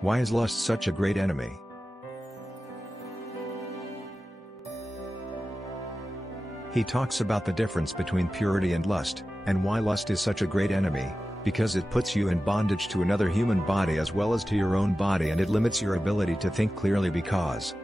Why is lust such a great enemy? He talks about the difference between purity and lust, and why lust is such a great enemy, because it puts you in bondage to another human body as well as to your own body and it limits your ability to think clearly because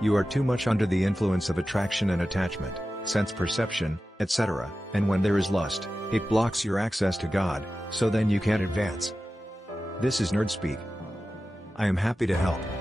you are too much under the influence of attraction and attachment, sense perception, etc., and when there is lust, it blocks your access to God, so then you can't advance. This is Nerd Speak. I am happy to help.